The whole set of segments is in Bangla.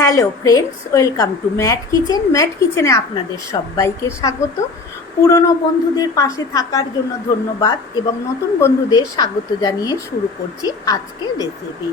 Hello friends, welcome to Mat Kitchen. Mat কিচেনে আপনাদের সবাইকে স্বাগত। পুরনো বন্ধুদের পাশে থাকার জন্য ধন্যবাদ এবং নতুন বন্ধুদের স্বাগত জানিয়ে শুরু করছি আজকের রেসিপি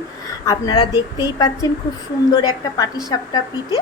আপনারা দেখতেই পাচ্ছেন খুব সুন্দর একটা পাটিসাপটা পিঠে।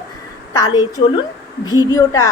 তাহলে চলুন ভিডিওটা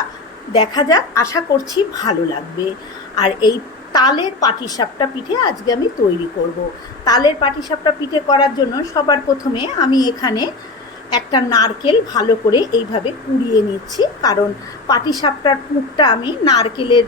দেখা যাক, আশা করছি ভালো লাগবে। আর এই তালের পাটিসাপটা পিঠে আজকে আমি তৈরি করব। তালের পাটিসাপটা পিঠে করার জন্য সবার প্রথমে আমি এখানে একটা নারকেল ভালো করে এইভাবে কুড়িয়ে নিচ্ছি। কারণ পাটিসাপটার পুরটা আমি নারকেলের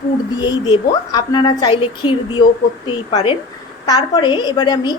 পুর দিয়েই দেব। আপনারা চাইলে ক্ষীর দিয়েও করতেই পারেন। তারপরে এবারে আমি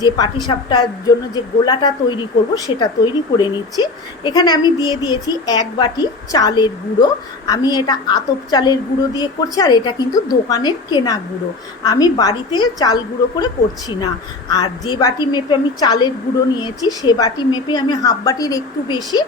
যে পাটিসাপটার জন্য যে গোলাটা তৈরি করব, সেটা তৈরি করে নিচ্ছি। এখানে আমি দিয়ে দিয়েছি এক বাটি চালের গুঁড়ো। আমি এটা আতপ চালের গুঁড়ো দিয়ে করছি, আর এটা কিন্তু দোকানের কেনা গুঁড়ো। আমি বাড়িতে চাল গুঁড়ো করে করছি না। আর যে বাটি মেপে আমি চালের গুঁড়ো নিয়েছি, সে বাটি মেপে আমি হাফ বাটির একটু বেশি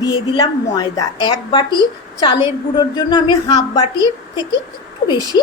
দিয়ে দিলাম ময়দা। এক বাটি চালের গুঁড়োর জন্য আমি হাফ বাটির থেকে একটু বেশি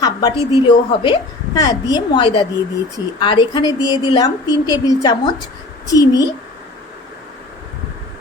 হাফ বাটি দিলেও হবে। হ্যাঁ দিয়ে ময়দা দিয়ে দিয়েছি। আর এখানে দিয়ে দিলাম তিন টেবিল চামচ চিনি।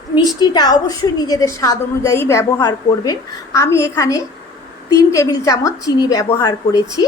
মিষ্টিটা অবশ্যই নিজেদের স্বাদ অনুযায়ী ব্যবহার করবেন। আমি এখানে তিন টেবিল চামচ চিনি ব্যবহার করেছি।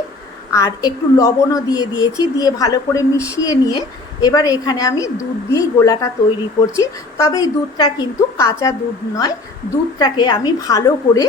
আর একটু লবণও দিয়ে দিয়েছি, দিয়ে ভালো করে মিশিয়ে নিয়ে এবার এখানে আমি দুধ দিয়েই গোলাটা তৈরি করছি। তবে এই দুধটা কিন্তু কাঁচা দুধ নয়। দুধটাকে আমি ভালো করে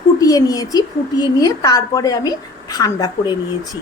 ফুটিয়ে নিয়েছি। ফুটিয়ে নিয়ে তারপরে আমি ঠান্ডা করে নিয়েছি।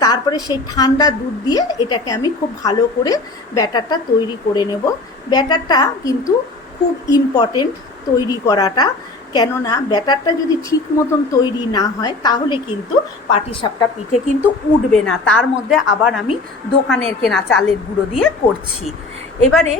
তারপরে সেই ঠান্ডা দুধ দিয়ে এটাকে আমি খুব ভালো করে ব্যাটারটা তৈরি করে নেব। ব্যাটারটা কিন্তু খুব ইম্পর্টেন্ট তৈরি করাটা। কেননা ব্যাটারটা যদি ঠিক মতন তৈরি না হয়, তাহলে কিন্তু পাটিসাপটা পিঠে কিন্তু উঠবে না। তার মধ্যে আবার আমি দোকানের কেনা চালের গুঁড়ো দিয়ে করছি। এবারে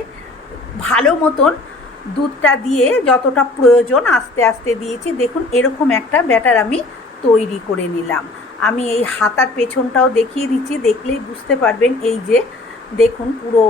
ভালো মতন দুধটা দিয়ে যতটা প্রয়োজন আস্তে আস্তে দিয়েছি। দেখুন, এরকম একটা ব্যাটার আমি তৈরি করে নিলাম। আমি এই হাতার পেছনটাও দেখিয়ে দিচ্ছি, দেখলেই বুঝতে পারবেন এই যে, দেখুন পুরো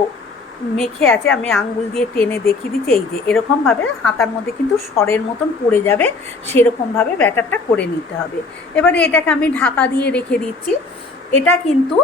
মেখে আছে, আমি আঙ্গুল দিয়ে টেনে দেখিয়ে দিচ্ছি, এই যে, এরকমভাবে হাতার মধ্যে কিন্তু স্বরের মতন পড়ে যাবে, সেরকমভাবে ব্যাটারটা করে নিতে হবে। এবারে এটাকে আমি ঢাকা দিয়ে রেখে দিচ্ছি, এটা কিন্তু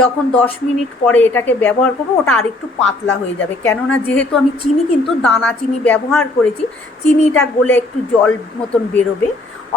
যখন দশ মিনিট পরে এটাকে ব্যবহার করব, ওটা আরেকটু পাতলা হয়ে যাবে। কেননা যেহেতু আমি চিনি কিন্তু দানা চিনি ব্যবহার করেছি, চিনিটা গলে একটু জল মতন বেরোবে।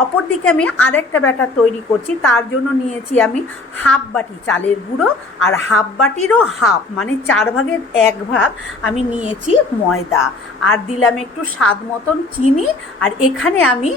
অপরদিকে আমি আরেকটা ব্যাটার তৈরি করছি, তার জন্য নিয়েছি আমি হাফ বাটি চালের গুঁড়ো আর হাফ বাটিরও হাফ মানে চার ভাগের এক ভাগ আমি নিয়েছি ময়দা। আর দিলাম একটু স্বাদ মতন চিনি, আর এখানে আমি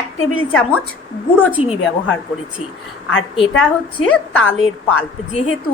এক টেবিল চামচ গুঁড়ো চিনি ব্যবহার করেছি। আর এটা হচ্ছে তালের পাল্প। যেহেতু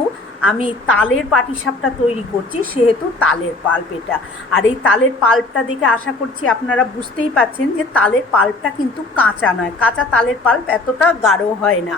আমি তালের পাটিসাপটা তৈরি করছি, সেহেতু তালের পাল্প এটা। আর এই তালের পাল্পটা দেখে আশা করছি আপনারা বুঝতেই পাচ্ছেন যে তালের পাল্পটা কিন্তু কাঁচা নয়। কাঁচা তালের পাল্প এতটা গাঢ় হয় না।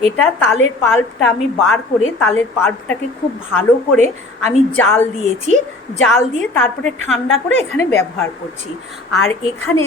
এটা তালের পাল্পটা আমি বার করে তালের পাল্পটাকে খুব ভালো করে আমি জাল দিয়েছি। জাল দিয়ে তারপরে ঠান্ডা করে এখানে ব্যবহার করছি। আর এখানে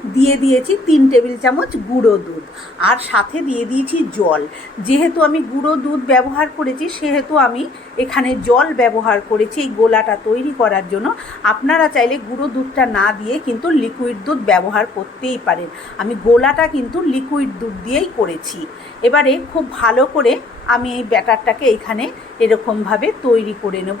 দিয়ে দিয়েছি তিন টেবিল চামচ গুঁড়ো দুধ। আর সাথে দিয়ে দিয়েছি জল। যেহেতু আমি গুঁড়ো দুধ ব্যবহার করেছি, সেহেতু আমি এখানে জল ব্যবহার করেছি এই গোলাটা তৈরি করার জন্য। আপনারা চাইলে গুঁড়ো দুধটা না দিয়ে কিন্তু লিকুইড দুধ ব্যবহার করতেই পারেন। আমি গোলাটা কিন্তু লিকুইড দুধ দিয়েই করেছি। এবারে খুব ভালো করে আমি এই ব্যাটারটাকে এখানে এরকমভাবে তৈরি করে নেব।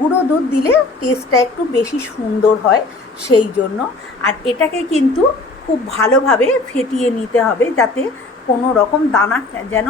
গুঁড়ো দুধ দিলে টেস্টটা একটু বেশি সুন্দর হয় সেই জন্য। আর এটাকে কিন্তু খুব ভালোভাবে ফেটিয়ে নিতে হবে যাতে কোনো রকম দানা যেন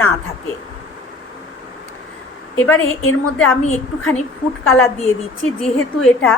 না থাকে। এবারে এর মধ্যে আমি একটুখানি ফুড কালার দিয়ে দিচ্ছি, যেহেতু এটা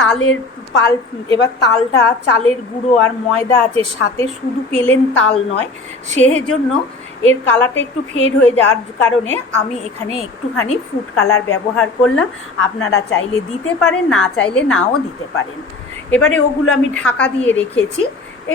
তালের পাল, এবার তালটা, চালের গুঁড়ো আর ময়দা আছে, সাথে শুধু পেলেন তাল নয়, সেজন্য এর কালারটা একটু ফেড হয়ে যাওয়ার কারণে আমি এখানে একটুখানি ফুড কালার ব্যবহার করলাম। আপনারা চাইলে দিতে পারেন, না চাইলে নাও দিতে পারেন। এবারে ওগুলো আমি ঢাকা দিয়ে রেখেছি।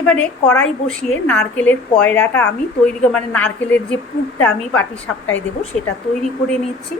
এবারে কড়াই বসিয়ে নারকেলের কয়রাটা আমি তৈরি মানে নারকেলের যে পুরটা আমি পাটি সাপটায় দেবো, সেটা তৈরি করে নিচ্ছি।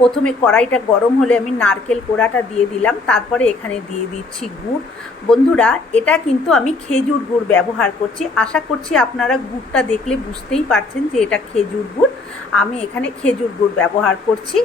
প্রথমে কড়াইটা গরম হলে আমি নারকেল কোড়াটা দিয়ে দিলাম, তারপরে এখানে দিয়ে দিচ্ছি গুড়। বন্ধুরা, এটা কিন্তু আমি খেজুর গুড় ব্যবহার করছি। আশা করছি আপনারা গুড়টা দেখলে বুঝতেই পারছেন যে এটা খেজুর গুড়। আমি এখানে খেজুর গুড় ব্যবহার করছি।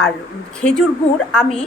আর খেজুর গুড় আমি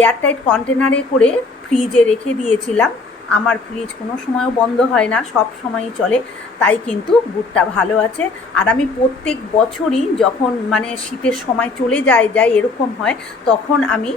এয়ারটাইট কন্টেনারে করে ফ্রিজে রেখে দিয়েছিলাম। আমার ফ্রিজ কোনো সময়ও বন্ধ হয় না, সব সময়ই চলে, তাই কিন্তু গুড়টা ভালো আছে। আর আমি প্রত্যেক বছরই যখন মানে শীতের সময় চলে যায় যায় এরকম হয়, তখন আমি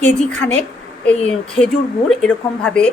কেজি খানেক এই খেজুর গুড় এরকমভাবে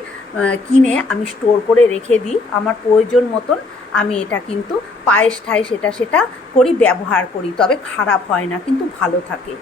কিনে আমি স্টোর করে রেখে দিই। আমার প্রয়োজন মতন আমি এটা কিন্তু পায়েস ঠায়েস এটা সেটা করি, ব্যবহার করি, তবে খারাপ হয় না, কিন্তু ভালো থাকে।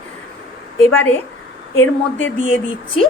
এবারে এর মধ্যে দিয়ে দিচ্ছি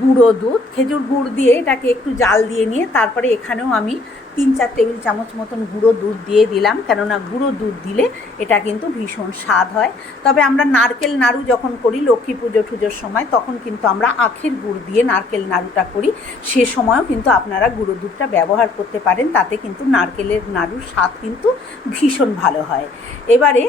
গুঁড়ো দুধ, খেজুর গুড় দিয়ে এটাকে একটু জাল দিয়ে নিয়ে তারপরে এখানেও আমি তিন চার টেবিল চামচ মতন গুঁড়ো দুধ দিয়ে দিলাম। কেননা গুঁড়ো দুধ দিলে এটা কিন্তু ভীষণ স্বাদ হয়। তবে আমরা নারকেল নাড়ু যখন করি লক্ষ্মী পুজো টুজোর সময়, তখন কিন্তু আমরা আখের গুড় দিয়ে নারকেল নাড়ুটা করি। সে সময়ও কিন্তু আপনারা গুঁড়ো দুধটা ব্যবহার করতে পারেন, তাতে কিন্তু নারকেলের নাড়ুর স্বাদ কিন্তু ভীষণ ভালো হয়। এবারে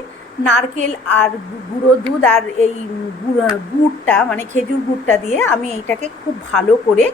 নারকেল আর গুঁড়ো দুধ আর এই গুড়- গুড়টা মানে খেজুর গুড়টা দিয়ে আমি এটাকে খুব ভালো করে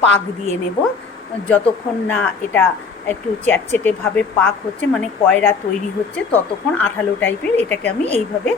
পাক দিয়ে নেব। যতক্ষণ না এটা একটু চ্যাটচেটেভাবে পাক হচ্ছে মানে কয়রা তৈরি হচ্ছে, ততক্ষণ আঠালো টাইপের এটাকে আমি এইভাবে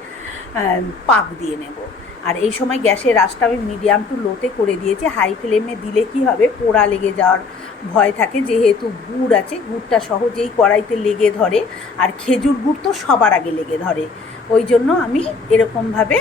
পাক দিয়ে নেব। আর এই সময় গ্যাসের আঁচটা আমি মিডিয়াম টু লোতে করে দিয়েছি। হাই ফ্লেমে দিলে কি হবে? পোড়া লেগে যাওয়ার ভয় থাকে। যেহেতু গুড় আছে, গুড়টা সহজেই কড়াইতে লেগে ধরে। আর খেজুর গুড় তো সবার আগে লেগে ধরে। ওই জন্য আমি এরকমভাবে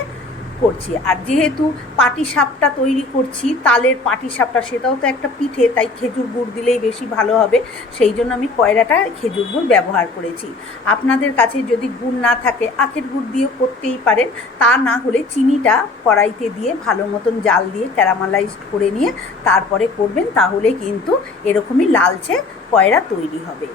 করছি। আর যেহেতু পাটি সাপটা তৈরি করছি, তালের পাটি সাপটা সেটাও তো একটা পিঠে, তাই খেজুর গুড় দিলেই বেশি ভালো হবে। সেই জন্য আমি কয়রাটা খেজুর গুড় ব্যবহার করেছি। আপনাদের কাছে যদি গুড় না থাকে, আখের গুড় দিয়েও করতেই পারেন। তা না হলে চিনিটা কড়াইতে দিয়ে ভালো মতন জাল দিয়ে ক্যারামালাইজড করে নিয়ে তারপরে করবেন, তাহলে কিন্তু এরকমই লালচে কয়রা তৈরি হবে।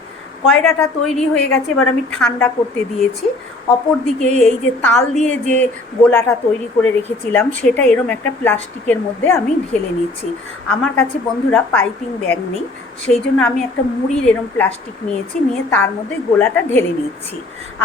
কয়রাটা তৈরি হয়ে গেছে, এবার আমি ঠান্ডা করতে দিয়েছি। অপর দিকে এই যে তাল দিয়ে যে গোলাটা তৈরি করে রেখেছিলাম, সেটা এরম একটা প্লাস্টিকের মধ্যে আমি ঢেলে নিচ্ছি আমার কাছে বন্ধুরা পাইপিং ব্যাগ নেই, সেই জন্য আমি একটা মুড়ির এরম প্লাস্টিক নিয়েছি, নিয়ে তার মধ্যে গোলাটা ঢেলে নিচ্ছি।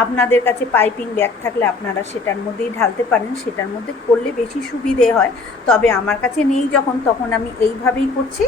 আপনাদের কাছে পাইপিং ব্যাগ থাকলে আপনারা সেটার মধ্যেই ঢালতে পারেন, সেটার মধ্যে করলে বেশি সুবিধে হয়। তবে আমার কাছে নেই যখন, তখন আমি এইভাবেই করছি।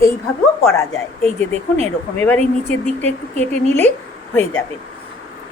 এইভাবেও করা যায়। এই যে দেখুন, এরকম। এবার এই নিচের দিকটা একটু কেটে নিলেই হয়ে যাবে।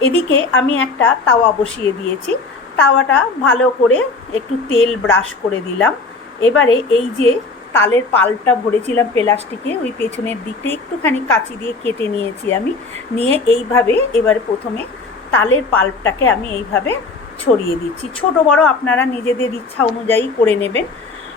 এদিকে আমি একটা তাওয়া বসিয়ে দিয়েছি। তাওয়াটা ভালো করে একটু তেল ব্রাশ করে দিলাম। এবারে এই যে তালের পাল্পটা ভরেছিলাম প্লাস্টিকে, ওই পেছনের দিকটা একটুখানি কাঁচি দিয়ে কেটে নিয়েছি আমি। নিয়ে এইভাবে এবার প্রথমে তালের পাল্পটাকে আমি এইভাবে ছড়িয়ে দিচ্ছি। ছোট বড় আপনারা নিজেদের ইচ্ছা অনুযায়ী করে নেবেন।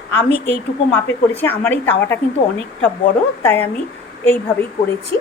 আমি এইটুকু মাপে করেছি। আমার এই তাওয়াটা কিন্তু অনেকটা বড়, তাই আমি এইভাবেই করেছি।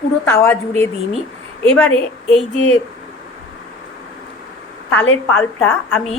পুরো তাওয়া জুড়ে দিইনি। এবারে এই যে তালের পাল্পটা আমি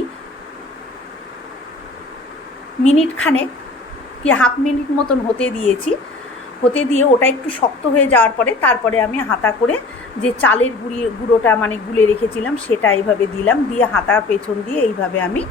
মিনিট খানেক কি হাফ মিনিট মতন হতে দিয়েছি। হতে দিয়ে ওটা একটু শক্ত হয়ে যাওয়ার পরে তারপরে আমি হাতা করে যে চালের গুঁড়ি গুঁড়োটা মানে গুলে রেখেছিলাম, সেটা এইভাবে দিলাম। দিয়ে হাতার পেছন দিয়ে এইভাবে আমি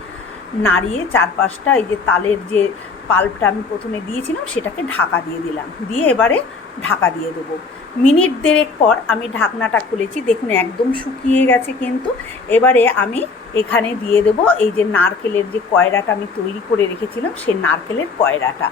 নাড়িয়ে চারপাশটা, এই যে তালের যে পাল্পটা আমি প্রথমে দিয়েছিলাম, সেটাকে ঢাকা দিয়ে দিলাম। দিয়ে এবারে ঢাকা দিয়ে দেবো। মিনিট দেড়েক পর আমি ঢাকনাটা খুলেছি। দেখুন, একদম শুকিয়ে গেছে কিন্তু। এবারে আমি এখানে দিয়ে দেবো এই যে নারকেলের যে কয়রাটা আমি তৈরি করে রেখেছিলাম, সেই নারকেলের কয়রাটা।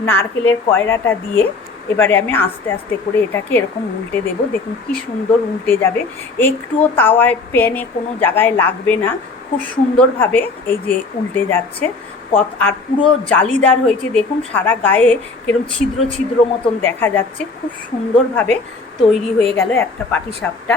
নারকেলের কয়রাটা দিয়ে এবারে আমি আস্তে আস্তে করে এটাকে এরকম উল্টে দেব। দেখুন কি সুন্দর উল্টে যাবে। একটুও তাওয়ায়, প্যানে কোনো জায়গায় লাগবে না। খুব সুন্দরভাবে এই যে উল্টে যাচ্ছে। কত আর পুরো জালিদার হয়েছে। দেখুন সারা গায়ে কিরম ছিদ্র ছিদ্র মতন দেখা যাচ্ছে। খুব সুন্দরভাবে তৈরি হয়ে গেল একটা পাটিসাপটা।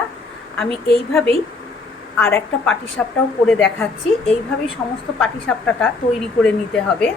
আমি এইভাবেই আর একটা পাটিসাপটাও করে দেখাচ্ছি। এইভাবেই সমস্ত পাটিসাপটাটা তৈরি করে নিতে হবে।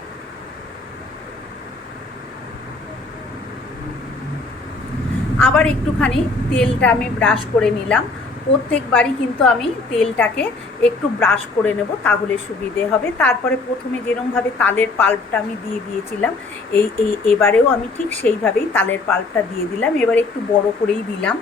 আবার একটুখানি তেলটা আমি ব্রাশ করে নিলাম। প্রত্যেকবারই কিন্তু আমি তেলটাকে একটু ব্রাশ করে নেব, তাহলে সুবিধে হবে। তারপরে প্রথমে যেরমভাবে তালের পাল্পটা আমি দিয়ে দিয়েছিলাম, এই এই, এবারেও আমি ঠিক সেইভাবেই তালের পাল্পটা দিয়ে দিলাম। এবার একটু বড় করেই দিলাম।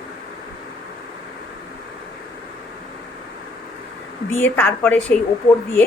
দিয়ে তারপরে সেই ওপর দিয়ে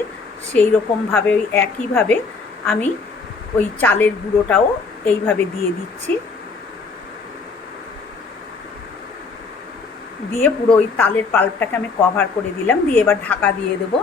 সেই রকমভাবে ওই একইভাবে আমি ওই চালের গুঁড়োটাও এইভাবে দিয়ে দিচ্ছি। দিয়ে পুরো ওই তালের পাল্পটাকে আমি কভার করে দিলাম। দিয়ে এবার ঢাকা দিয়ে দেব।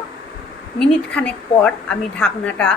মিনিট খানেক পর আমি ঢাকনাটা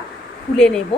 খুলে নেব।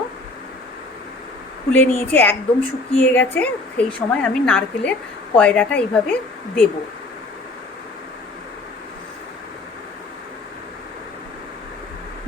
খুলে নিয়েছে, একদম শুকিয়ে গেছে। সেই সময় আমি নারকেলের কয়রাটা এইভাবে দেব।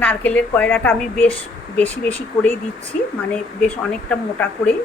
নারকেলের কয়রাটা আমি বেশ বেশি বেশি করেই দিচ্ছি মানে বেশ অনেকটা মোটা করেই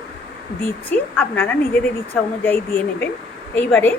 দিচ্ছি। আপনারা নিজেদের ইচ্ছা অনুযায়ী দিয়ে নেবেন। এইবারে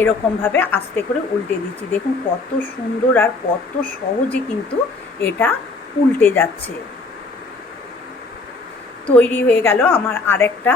এরকমভাবে আস্তে করে উল্টে দিচ্ছি। দেখুন কত সুন্দর আর কত সহজে কিন্তু এটা উল্টে যাচ্ছে। তৈরি হয়ে গেল আমার আরেকটা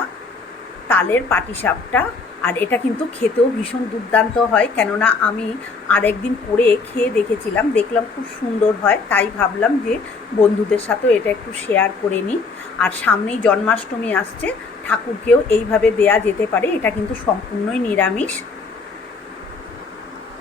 তালের পাটিসাপটা আর এটা কিন্তু খেতেও ভীষণ দুর্দান্ত হয়, কেননা আমি আরেকদিন করে খেয়ে দেখেছিলাম, দেখলাম খুব সুন্দর হয়, তাই ভাবলাম যে বন্ধুদের সাথেও এটা একটু শেয়ার করে নিই। আর সামনেই জন্মাষ্টমী আসছে, ঠাকুরকেও এইভাবে দেয়া যেতে পারে, এটা কিন্তু সম্পূর্ণই নিরামিষ।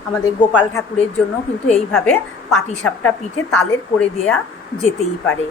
আমাদের গোপাল ঠাকুরের জন্য কিন্তু এইভাবে পাটিসাপটা পিঠে তালের করে দেয়া যেতেই পারে।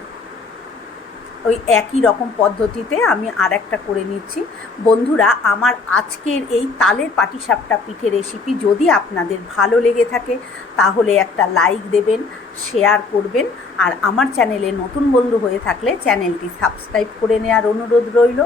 ওই একই রকম পদ্ধতিতে আমি আর একটা করে নিচ্ছি। বন্ধুরা, আমার আজকের এই তালের পাটিসাপটা পিঠে রেসিপি যদি আপনাদের ভালো লেগে থাকে, তাহলে একটা লাইক দেবেন শেয়ার করবেন, আর আমার চ্যানেলে নতুন বন্ধু হয়ে থাকলে চ্যানেলটি সাবস্ক্রাইব করে নেওয়ার অনুরোধ রইল।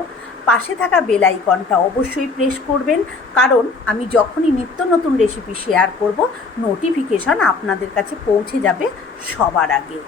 পাশে থাকা বেল আইকনটা অবশ্যই প্রেস করবেন, কারণ আমি যখনই নিত্য নতুন রেসিপি শেয়ার করব নোটিফিকেশন আপনাদের কাছে পৌঁছে যাবে সবার আগে।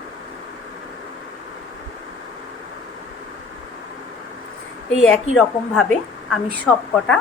এই একই রকমভাবে আমি সব কটা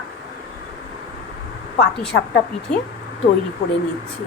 পাটিসাপটা পিঠে তৈরি করে নিচ্ছি।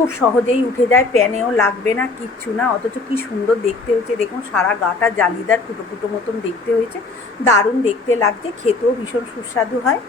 খুব সহজেই উঠে যায়, প্যানেও লাগবে না, কিচ্ছু না, অথচ কি সুন্দর দেখতে হয়েছে। দেখুন, সারা গাটা জালিদার ফুটো ফুটো মতন দেখতে হয়েছে। দারুণ দেখতে লাগছে, খেতেও ভীষণ সুস্বাদু হয়।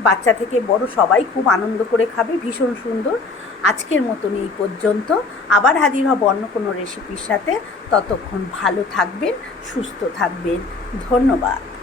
বাচ্চা থেকে বড় সবাই খুব আনন্দ করে খাবে, ভীষণ সুন্দর। আজকের মতন এই পর্যন্ত। আবার হাজির হব অন্য কোনো রেসিপির সাথে। ততক্ষণ ভালো থাকবেন, সুস্থ থাকবেন। ধন্যবাদ।